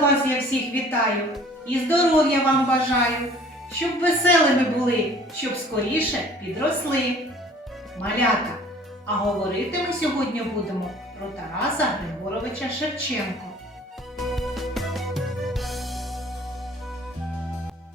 вас я всіх вітаю і здоров'я вам бажаю, щоб веселими були, щоб скоріше підросли. Малята, а говорити ми сьогодні будемо про Тараса Григоровича Шевченко.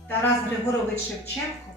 Тарас Григорович Шевченко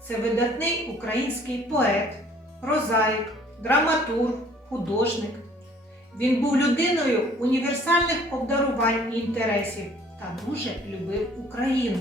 це видатний український поет, прозаїк, драматург, художник. Він був людиною універсальних обдарувань і інтересів та дуже любив Україну.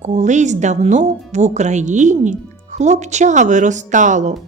Колись давно в Україні хлопча виростало,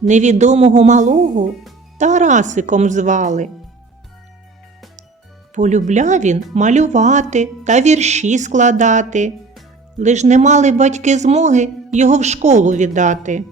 невідомого малого Тарасиком звали. Полюбляв він малювати та вірші складати, лиш не мали батьки змоги його в школу віддати.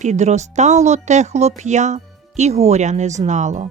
Підростало те хлоп'я і горя не знало.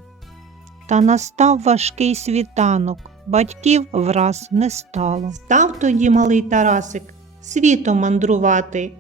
Та настав важкий світанок, батьків враз не стало. Став тоді малий Тарасик світом мандрувати,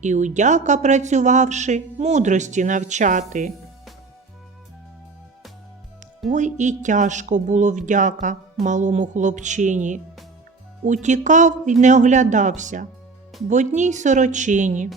і удяка працювавши, мудрості навчати. Ой і тяжко було вдяка малому хлопчині. Утікав і не оглядався в одній сорочині.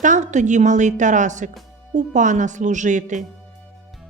Став тоді малий Тарасик у пана служити,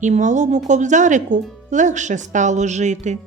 і малому кобзарику легше стало жити.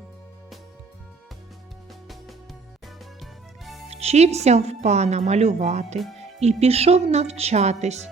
Вчився в пана малювати і пішов навчатись,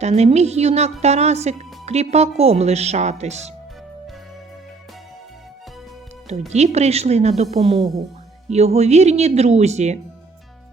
та не міг юнак Тарасик кріпаком лишатись. Тоді прийшли на допомогу його вірні друзі.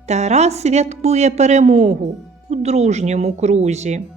Тарас святкує перемогу у дружньому крузі.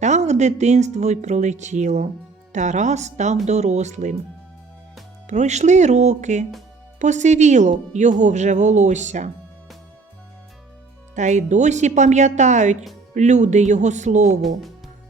Так дитинство й пролетіло. Тарас став дорослим. Пройшли роки, посивіло його вже волосся. Та й досі пам'ятають люди його слово.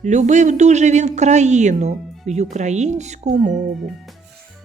Любив дуже він країну й українську мову.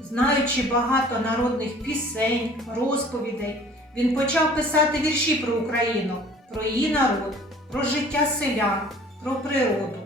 Знаючи багато народних пісень, розповідей, він почав писати вірші про Україну, про її народ, про життя селян, про природу.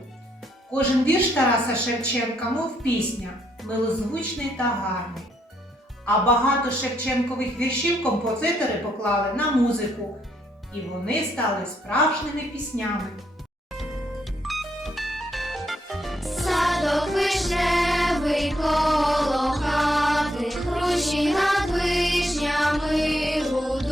Кожен вірш Тараса Шевченка, мов пісня, милозвучний та гарний. А багато Шевченкових віршів композитори поклали на музику, і вони стали справжніми піснями. Садок вишневий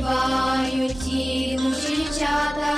співають ті дівчата,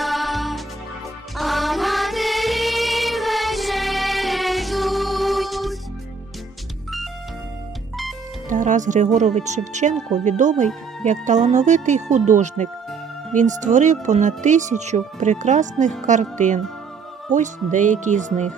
а матері ждуть. Тарас Григорович Шевченко відомий як талановитий художник. Він створив понад тисячу прекрасних картин. Ось деякі з них.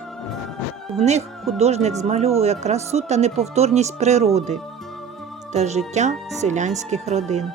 В них художник змальовує красу та неповторність природи та життя селянських родин.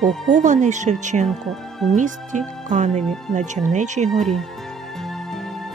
Похований Шевченко у місті Каневі на Чернечій горі.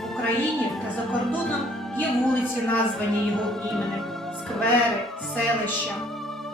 В Україні та за кордоном є вулиці, названі його іменем, сквери, селища.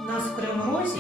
У нас Розі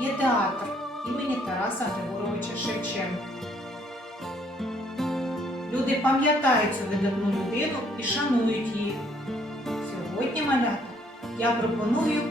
є театр імені Тараса Григоровича Шевченка. Люди пам'ятають цю видатну людину і шанують її. Сьогодні, малята, я пропоную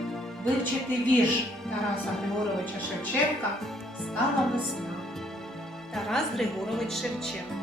вивчити вірш Тараса Григоровича Шевченка Стала весна. Тарас Григорович Шевченко.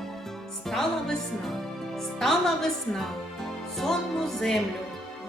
Стала весна, стала весна, сонну землю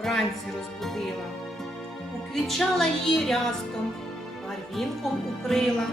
вранці розбудила, уквічала її рястом, барвінком укрила,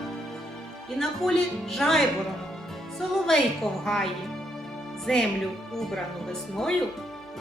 і на полі жайвором соловейко вгає, землю, убрану весною,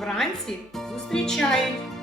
вранці зустрічають.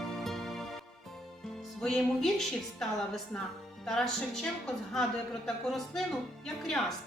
Своєму вірші Встала весна Тарас Шевченко згадує про таку рослину, як ряст.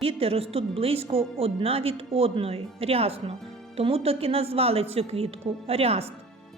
Квіти ростуть близько одна від одної, рясно, тому так і назвали цю квітку ряст.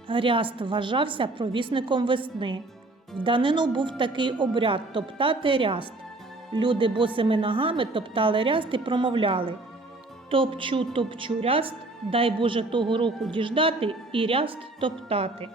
Ряст вважався провісником весни. В данину був такий обряд топтати ряст. Люди босими ногами топтали ряст і промовляли Топчу, топчу ряст, дай Боже того року діждати і ряст топтати.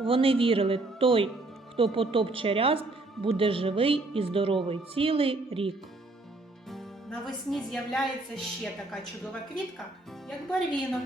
Вони вірили, той, хто потопче ряст, буде живий і здоровий цілий рік. Навесні з'являється ще така чудова квітка, як барвінок.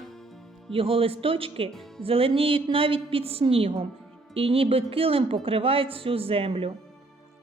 Його листочки зеленіють навіть під снігом і ніби килим покривають всю землю.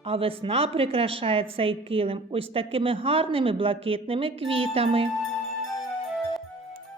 А весна прикрашає цей килим ось такими гарними блакитними квітами.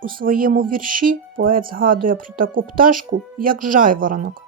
У своєму вірші поет згадує про таку пташку, як жайворонок.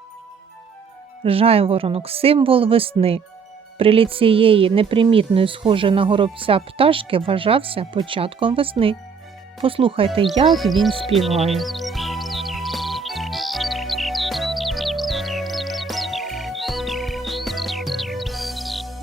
Жайворонок символ весни. Приліт цієї непримітної, схожої на горобця пташки вважався початком весни. Послухайте, як він співає.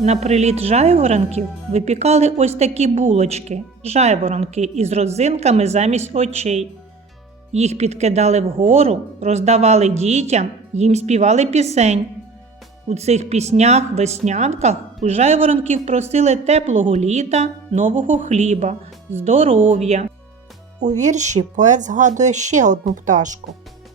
На приліт жайворонків випікали ось такі булочки, жайворонки із родзинками замість очей. Їх підкидали вгору, роздавали дітям, їм співали пісень. У цих піснях, веснянках у жайворонків просили теплого літа, нового хліба, здоров'я. У вірші поет згадує ще одну пташку.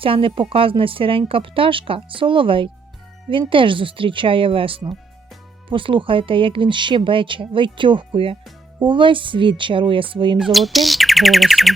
Ця непоказна сіренька пташка соловей. Він теж зустрічає весну. Послухайте, як він щебече, витьохкує, увесь світ чарує своїм золотим голосом.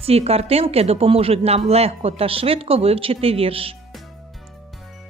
Ці картинки допоможуть нам легко та швидко вивчити вірш.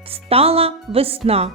Встала весна,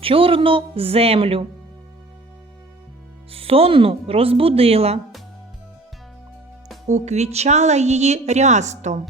чорну землю, сонну розбудила, уквічала її рястом,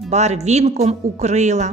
барвінком укрила.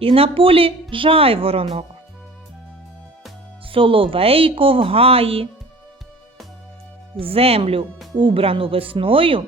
І на полі жайворонок, соловейко в гаї, землю, убрану весною,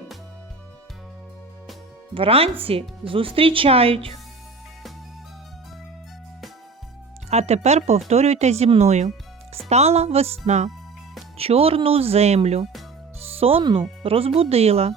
вранці зустрічають. А тепер повторюйте зі мною. Встала весна, чорну землю, сонну розбудила,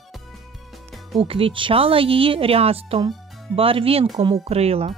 уквічала її рястом, барвінком укрила,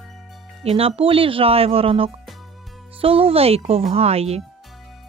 і на полі жайворонок, соловейко в гаї,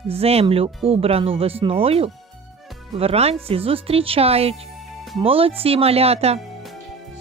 землю, убрану весною, вранці зустрічають. Молодці малята!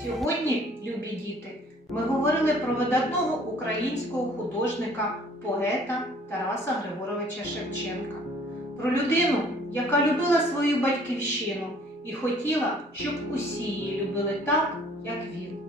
Сьогодні, любі діти, ми говорили про видатного українського художника, поета Тараса Григоровича Шевченка, про людину, яка любила свою батьківщину і хотіла, щоб усі її любили так, як він.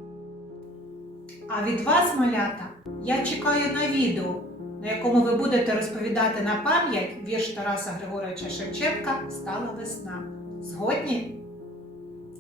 А від вас, малята, я чекаю на відео, на якому ви будете розповідати на пам'ять вірш Тараса Григоровича Шевченка Стала весна. Згодні?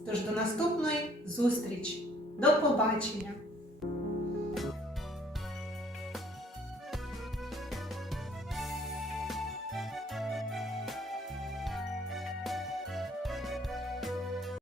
Тож до наступної зустрічі! До побачення!